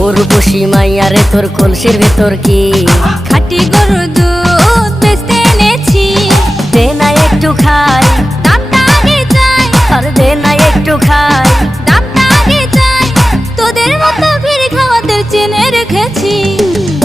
ওর বসি মাইয়ারে তোর কলসির ভেতর কি? খাটি গরুর দুধ বেচতে এনেছি। দে না একটু খাই। দামটা আগে চাই। আর দে না একটু খাই। দামটা আগে চাই। তোদের মতো ভিড় খাওয়াদের চেনে রেখেছি।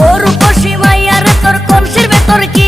ওর বসি মাইয়ারে তোর কলসির ভেতর কি?